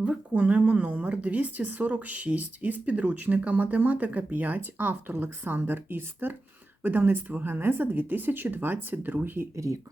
Виконуємо номер 246 із підручника Математика 5, автор Олександр Істер, видавництво Генеза 2022 рік.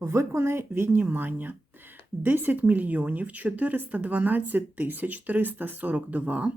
Виконай віднімання. 10 мільйонів 412 тисяч 342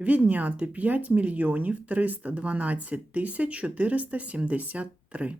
відняти 5 мільйонів 312 тисяч 473.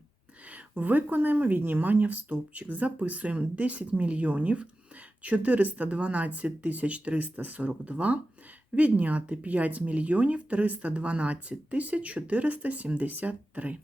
Виконаємо віднімання в стовпчик. Записуємо 10 мільйонів 412 тисяч 342 відняти 5 мільйонів 312 тисяч 473.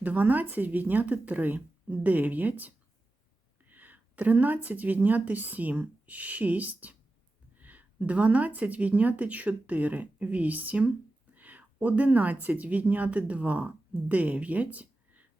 12 відняти 3 – 9. 13 відняти 7 – 6. 12 відняти 4 – 8. 11 відняти 2 – 9.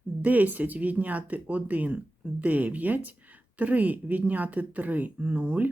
10 відняти 1 – 9. 3 відняти 3 – 0.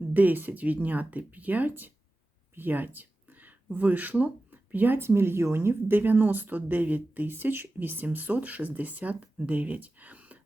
10 відняти 5 – 5. Вийшло 5 мільйонів 99 тисяч 869.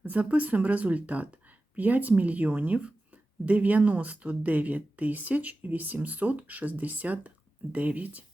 Записуємо результат. 5 мільйонів 99 тисяч 869.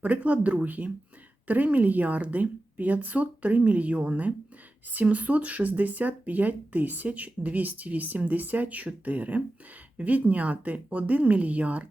Приклад другий. 3 мільярди 503 мільйони 765 тисяч 284 відняти 1 мільярд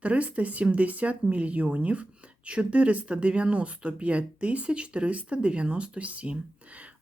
370 мільйонів 495 тисяч 397.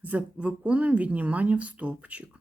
За- Виконуємо віднімання в стовпчик.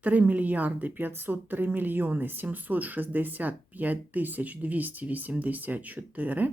3 мільярди 503 мільйони 765 тисяч 284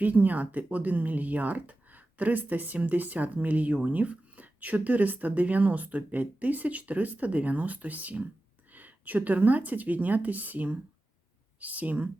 відняти 1 мільярд 370 мільйонів 495 тисяч 397. 14 відняти 7 – 7.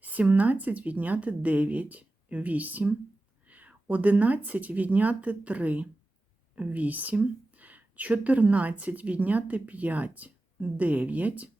17 відняти 9 – 8. 11 відняти 3 – 8. 14 відняти 5 – 9.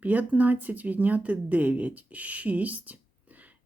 15 відняти 9 – 6.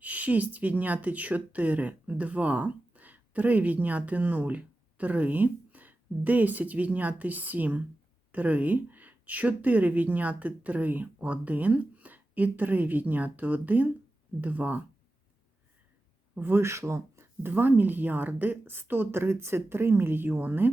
6 відняти 4 – 2. 3 відняти 0 – 3. 10 відняти 7 – 3. 4 відняти 3 – 1. І 3 відняти 1 – 2. Вийшло 2 мільярди 133 мільйони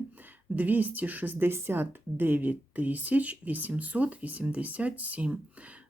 269 тисяч 887.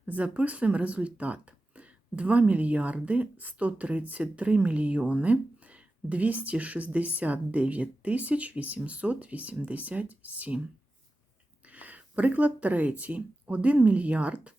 Записуємо результат. 2 мільярди 133 мільйони 269 тисяч 887. Приклад третій. 1 мільярд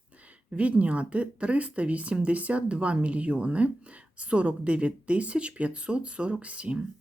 відняти 382 мільйони 49 тисяч 547.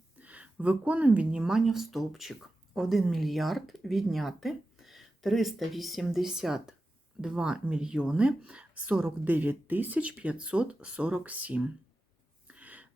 Виконуємо віднімання в стовпчик. 1 мільярд відняти 382 мільйони 49 тисяч 547.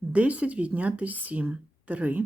10 відняти 7 – 3.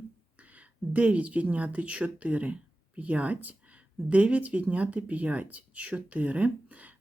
9 відняти 4 – 5. 9 відняти 5 – 4.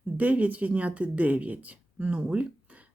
9 відняти 9 – 0.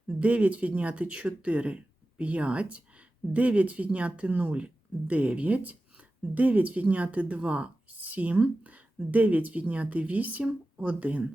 9 відняти 4 – 5. 9 відняти 0 – 9. 9 відняти 2 – 7. 9 відняти 8 – 1.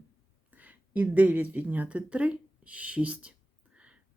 І 9 відняти 3 – 6.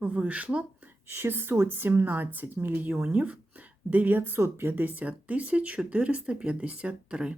Вийшло 617 мільйонів 950 тисяч 453.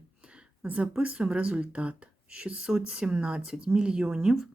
Записуємо результат. 617 мільйонів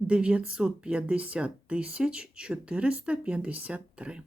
950 тисяч 453.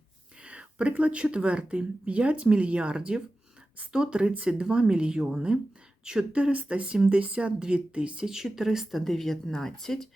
Приклад четвертий. 5 мільярдів 132 мільйони 472 тисячі 319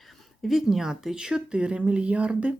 відняти 4 мільярди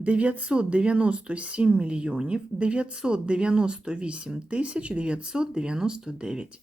997 мільйонів 998 тисяч 999.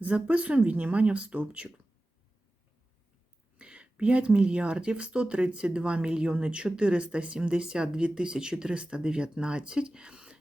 Записуємо віднімання в стовпчик. 5 мільярдів 132 мільйони 472 тисячі 319.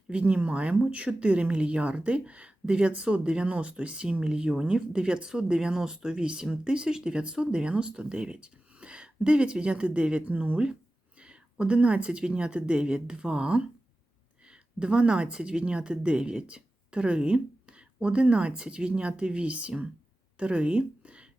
Віднімаємо 4 мільярди 997 мільйонів 998 тисяч 999. 9 відняти 9 – 0. 11 відняти 9 – 2. 12 відняти 9 – 3. 11 відняти 8 – 3.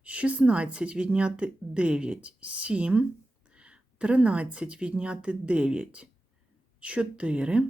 16 відняти 9 – 7. 13 відняти 9 4,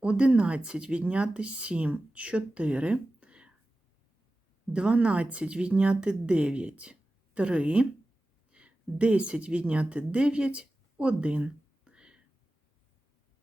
11 відняти 7 4, 12 відняти 9 3, 10 відняти 9 1.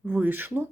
Вийшло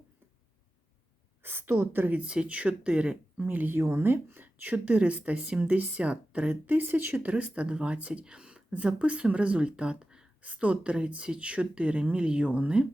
134 мільйони 473 тисячі 320. Записуємо результат. 134 мільйони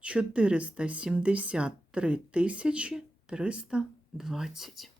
473 тисячі 320.